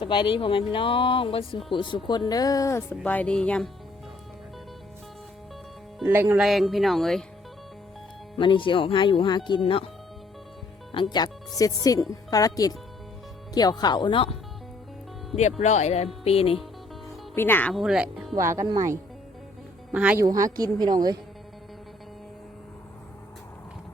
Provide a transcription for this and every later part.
สบายดีพ่อแม่พี่น้องบ่สุขุสุขคนเด้อสบายดียำแรงแรงๆพี่น้องเอ้ยมันนี่สิออกหาอยู่หากินเนาะหลังจากเสร็จสิ้นภารกิจเกี่ยวเขาเนาะเรียบร้อยเลยปีนี้ปีหน้าพูดแหละว่ากันใหม่ มาหาอยู่หากินพี่น้องเอ้ย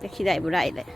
จะคิดได้บ่ได้เลย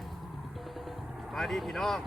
มาดีพี่น้อง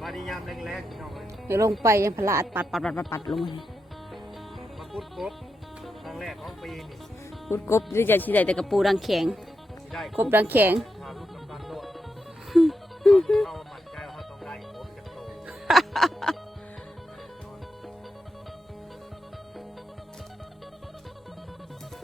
มาดียามแรงๆพี่น้องเลย ดี๋ยวลงไปยังพลาดปัดปัดปัดปัดปัดลงมาเลยมาพุดกบครั้งแรกของปีนี่พุดกบหรือจะชิได้แต่กระปูดังแข็งสิได้กบดังแข็งพาลูกกับการโดดเข้ามั่นใจว่าเขาต้องได้กบจากโต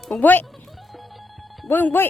บุ้งบุ้ยบุ้งบุ้ย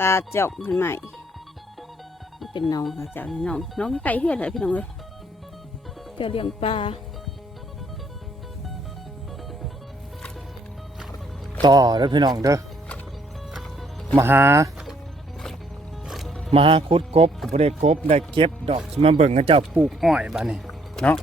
ตาเจาะขึ้นใหม่นี่ เป็นน้องค่ะเจ้าน้องน้องไก่เฮือนเหรอพี่น้องเลยเจะเลี้ยงปลาต่อเด้อพี่น้องเด้อมาหามาหาคุดกบบ่ได้กบได้เก็บดอกสมาเบิ่งเขาเจ้าปลูกอ้อยบ้านนี้เนาะ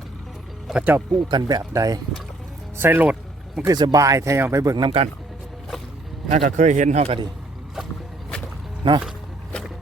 เขาเจ้าปลูกกันแบบใดใส่รถมันคือสบายแท้เอาไปเบิ่งนํกันน่าก็เคยเห็นเฮาก็ดีเนาะ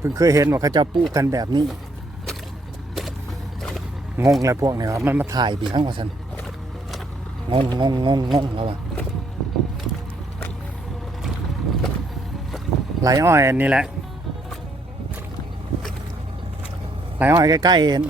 เพิ่งเคยเห็นว่าเขาเจ้าปลูกกันแบบนี้ งงแล้วพวกนี้ครับมันมาถ่ายบีทั้งว่าซั่นงงงงงงงแล้วว่ะไหลอ้อยอันนี่แหละไหลอ้อยใกล้ๆเอง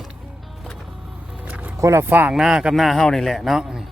คนละฝั่งหน้ากับหน้าเฮานี่แหละเนาะนี่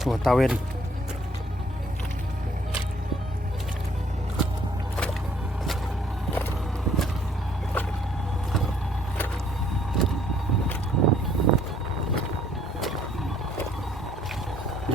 โอ้ตาเวน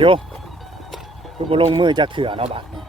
โยคือบลงมือจะเขื่อเนาะบัดนี้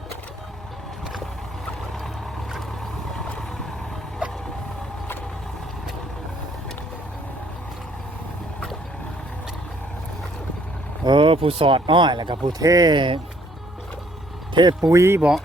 เออผู้สอดอ้อยแล้วก็ผู้เทเทปุ๋ยบอก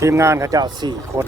ทีมงานเขาเจ้าสี่คน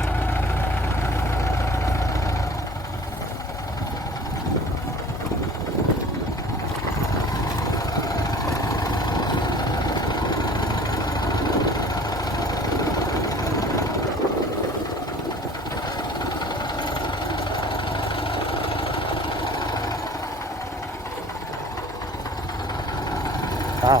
อ้าว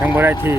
ยังบ่ได้ที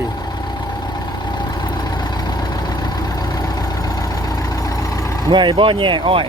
เมื่อยบ่แย่อ้อย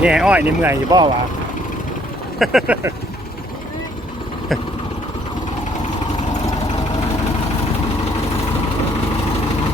แย่อ้อยนี่เมื่อยอยู่บ่วะ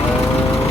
เออ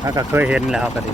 ถ้าก็เคยเห็นแล้วก็ดิ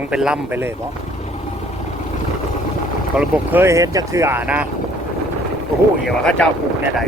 งเป็นล่ำไปเลยเพราะกระบบเคยเห็นจะคืออ่านะโอ้โหอย่าว่าข้าเจ้าปลูกเนี่ยใด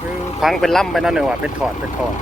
คือพังเป็นล่ำไปนั่นเลยว่ะเป็นถอดเป็นถอด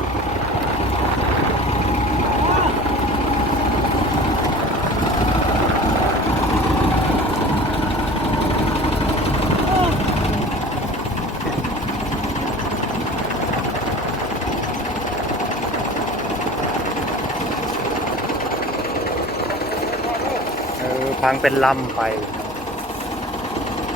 ฟังเป็นลำไป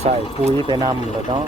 ใส่ปุ๋ยไปนำเลยเนาะ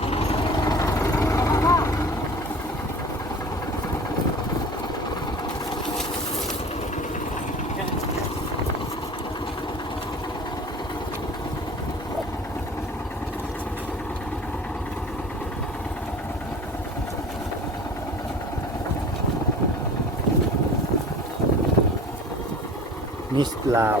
มิสลาว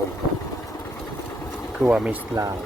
ครัวมิสลาว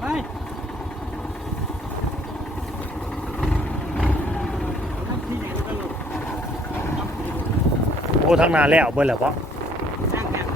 ไปทำที่ไหนก็ลง โอ้ทั้งนานแล้วเบิ่นแล้วปะสร้างแบบ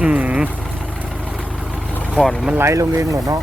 อืมขอนมันไหลลงเองเหรอเนาะ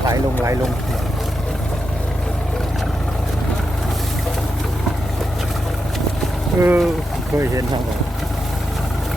ไหลลงไหลลงเออเคยเห็นทางก่อน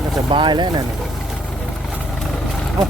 ก็สบายแล้วนั่นนี่เอา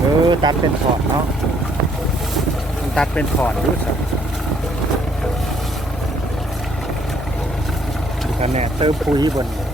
เออตัดเป็นพอดเนาะตัดเป็นพอดอยุ่สักันแน่เติมปุ๋ยบนนี่พู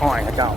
ห้อยเขาเจ้า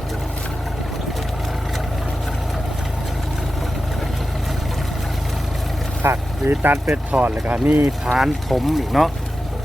ผักหรือตัดเป็นถอดเลยครับมีผานถมอีกเนาะ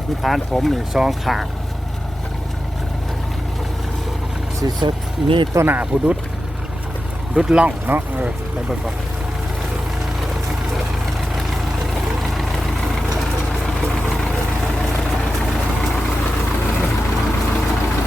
มีผานถมอีกซองขางสีสดนี่ตัวหนาผู้ดุดดุดล่องเนาะเออไปเบิ่งก่อน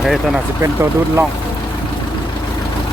เฮ้ยตัวหนาจะเป็นตัวดุดล่อง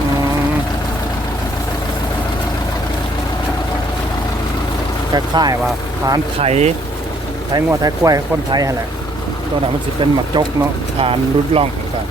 อืม คล้ายๆว่าทานไทยไทยงัวไทยกล้วยคนไทยแหละ ตัวนั้นมันสิเป็นหมักจกเนาะทานรุดล่องกัน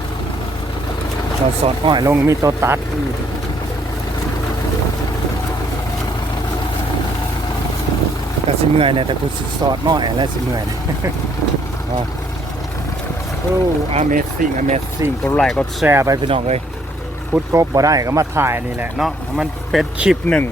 เราสอดอ้อยลงมีตัวตัดอีกก็สิเมื่อยเนี่ยแต่กูสิสอดน้อยแล้วสิเมื่อยอ๋อโอ้ amazing amazing กดไลค์กดแชร์ไปพี่น้องเลยพูดกบบ่ได้ก็มาถ่ายนี่แหละเนาะมันเป็นคลิปหนึ่ง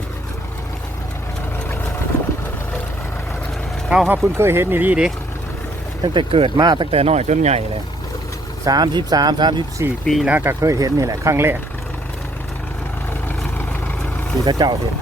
เอาครับเพิ่งเคยเห็นนี่ดีดิตั้งแต่เกิดมาตั้งแต่น้อยจนใหญ่เลยสามสิบสามสามสิบสี่ปีแล้วก็เคยเห็นนี่แหละครั้งแรกที่พระเจ้าเห็น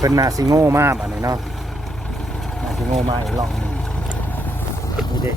เป็นนาซิโง่มากอันนี้เนาะนาซิโง่มากอีกลองนี่นี่เด็ก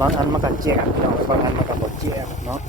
บางอันมันก็เจ๊กเนาะบางอันมันก็บดเจ๊กเนาะ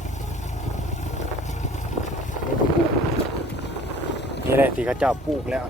นี่แหละที่เขาเจ้าปลูกแล้ว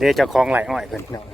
เดี๋ยวจะคลองไหลอ้อยเพิ่นเนาะ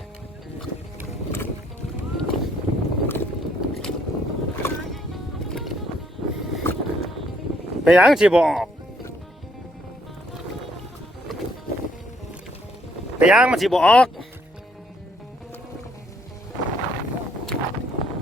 ไปยังสิบออกไปยังมันสิบออก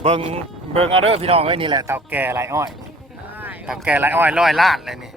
เบิงเบิงเอาเด้อพี่น้องเอ้นี่แหละเต่าแก่ไหลอ้อยเต่าแก่ไหลอ้อยร้อยล้านเลยนี่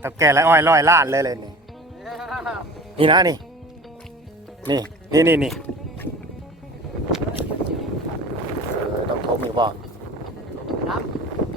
เต่าแก่ไหลอ้อยร้อยล้านเลยเลยนี่ นี่นะนี่ นี่นี่นี่นี่เออต้องทมอยู่บ่น้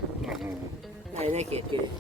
ำในในเขตเกณฑ์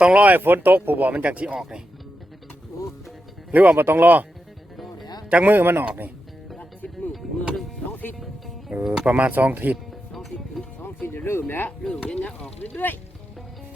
ต้องรอให้ฝนตกผู้บ่มันจังที่ออกนี่โอ้หรือว่าบ่ต้องรอโหแล้วจักมือมันออกนี่รักทิศมือมือนึงสองทิศเออประมาณสองทิศสองทิศสองทิศจะเริ่มแล้วเริ่มเย็นแล้วออกเรื่อย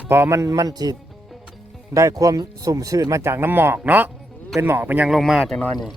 พอมันมันสิ ได้ความสุ่มชื่นมาจากน้ำหมอกเนาะๆเป็นหมอกเป็นหยังลงมาจังน้อยนี่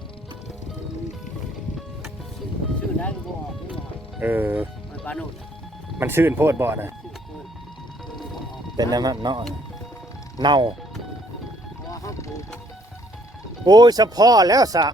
ชื่อนั้นก็บอกไม่บอกเออ มันปานุษมันชื่นโพดบ่น่ะเป็นน้ำมันเนาะเน่า เพราะว่าเขาปลูกโอ้ยสะพอแล้วสะ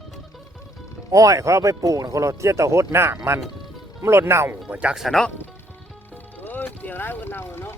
อ้อยเขาเอาไปปลูกนะคนเราเทียบแตะหดน้ำมัน มันลดเน่าบ่จักซะเนาะ เออเดี๋ยวร้ายก็เน่าเนาะ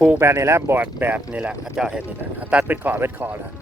ปลูกแบบนี้แหละบอดแบบนี้แหละเขาเจ้าเห็นนี่แหละตัดเป็นขอเป็นขอแล้ว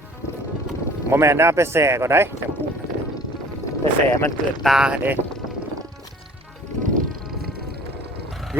โมแมนนะไปแส่ก็ได้แต่ปลูกไปแส่มันเกิดตาเด้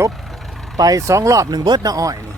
ลบไปสองรอบหนึ่งเบิร์ดนะอ้อยนี่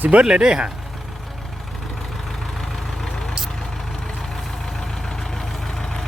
สิเบิร์ดเลยเด้ฮะ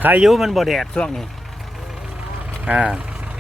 ใครอยุมันบ่แดดช่วงนี้ อ่า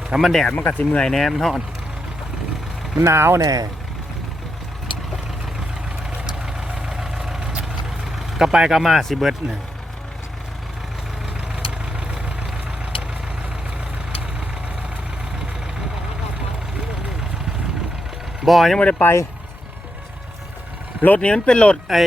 ถ้ามันแดดมันก็สิเมื่อยแน่มันร้อนมันหนาวแน่ ก็ไปก็มาสิเบิดน่ะบ่อยังไม่ได้ไป รถนี้มันเป็นรถไอ้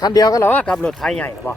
คันเดียวกันหรอวะกับรถไทยใหญ่หรอบ่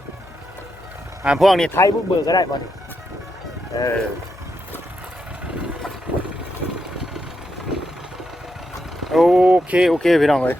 อ่าพวกนี้ไทยบุกเบิกก็ได้บ่เออโอเค โอเค พี่น้องเอ้ย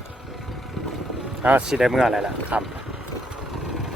อ่าสิได้เมื่ออะไรล่ะคำ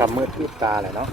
คำมืดอุดตาเลยเนาะ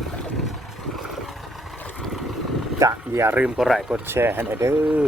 จะอย่าลืมกดไลค์กดแชร์ให้หน่อยเด้อ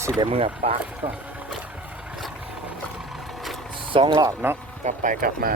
สิได้เมื่อปากสองรอบเนาะกลับไปกลับมา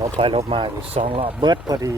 ลบไปลบมาอยู่สองรอบเบิร์ดพอดี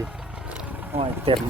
อ้อยเต็ม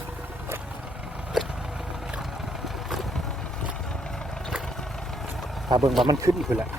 ถ้าเบิ่งว่ามันขึ้นคือแหละ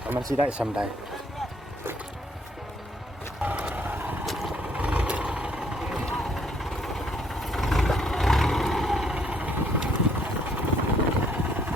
เอามันสิได้ซำใด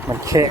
มันแค่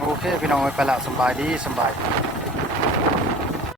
โอเคพี่น้องไปละสบายดีสบาย